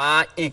มาอีก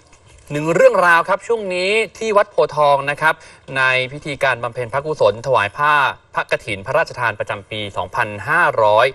หนึ่งเรื่องราวครับช่วงนี้ที่วัดโพทองนะครับ ในพิธีการบำเพ็ญพระกุศล ถวายผ้าพระกฐินพระราชทานประจำปี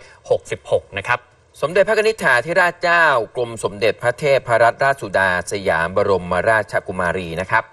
2566 นะครับ สมเด็จพระนิษฐาธิราชเจ้ากรมสมเด็จพระเทพรัตนราชสุดา สยามบรมราชกุมารีนะครับ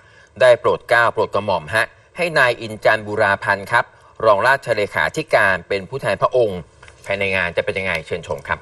ได้โปรดเกล้าโปรดกระหม่อมฮะให้นายอินจันบุราพันธ์ครับ รองราชเลขาธิการเป็นผู้แทนพระองค์ ภายในงานจะเป็นยังไงเชิญชมครับ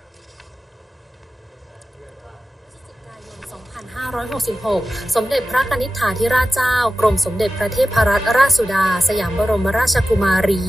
2566 สมเด็จพระกนิษฐาธิราชเจ้า กรมสมเด็จพระเทพรัตนราชสุดา สยามบรมราชกุมารี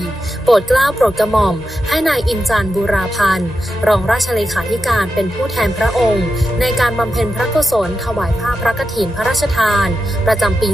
โปรดเกล้าโปรดกระหม่อม ให้นายอินจันบูราพันธ์ รองราชเลขาธิการเป็นผู้แทนพระองค์ ในการบำเพ็ญพระกุศลถวายผ้าพระกฐินพระราชทาน ประจำปี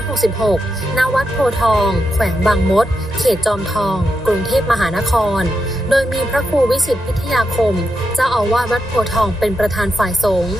2566 ณ วัดโพทอง แขวงบางมด เขตจอมทอง กรุงเทพมหานคร โดยมีพระครูวิสิตพิทยาคม เจ้าอาวาสวัดโพทองเป็นประธานฝ่ายสงฆ์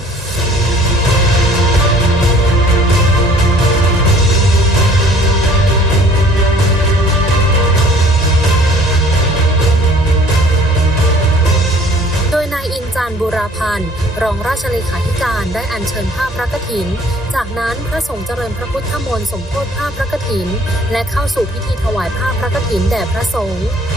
นจันทร์บุราพันธ์รองราชเลขาธิการได้อัญเชิญผ้าพระกฐิน จากนั้นพระสงฆ์เจริญพระพุทธมนต์สมโภชผ้าพระกฐิน และเข้าสู่พิธีถวายผ้าพระกฐินแด่พระสงฆ์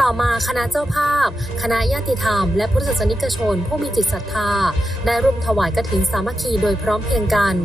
ต่อมาคณะเจ้าภาพ คณะญาติธรรม และพุทธศาสนิกชนผู้มีจิตศรัทธา ได้ร่วมถวายกฐินสามัคคีโดยพร้อมเพรียงกัน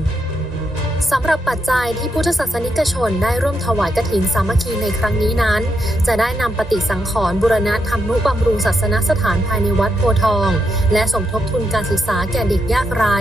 สำหรับปัจจัยที่พุทธศาสนิกชนได้ร่วมถวายกฐินสามัคคีในครั้งนี้นั้น จะได้นำปฏิสังขรณ์บุรณะธรรมุบำรุงศาสนสถานภายในวัดโพทอง และสมทบทุนการศึกษาแก่เด็กยากไร้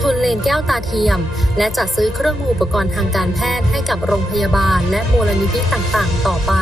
ทุนเลนแก้วตาเทียม และจัดซื้อเครื่องมืออุปกรณ์ทางการแพทย์ให้กับโรงพยาบาล และมูลนิธิต่างๆ ต่อไป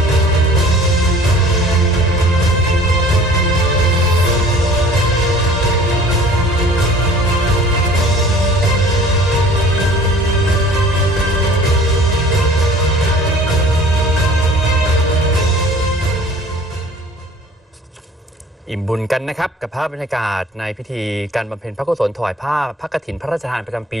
อิ่มบุญกันนะครับ กับภาพบรรยากาศในพิธีการบำเพ็ญพระกุศลถวายผ้าพระกฐินพระราชทานประจำปี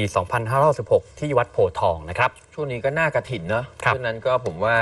2516ที่วัดโพธิ์ทองนะครับ ช่วงนี้ก็น่ากระถินเนาะครับช่วงนั้นก็ผมว่า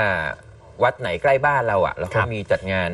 วัดไหนใกล้บ้านเราอะ่ะ แล้วครัก็บมีจัดงาน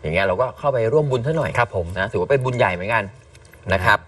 อย่างเงี้ยเราก็เข้าไปร่วมบุญเท่าหน่อยครับผม นะถือว่าเป็นบุญใหญ่เหมือนกันนะครับ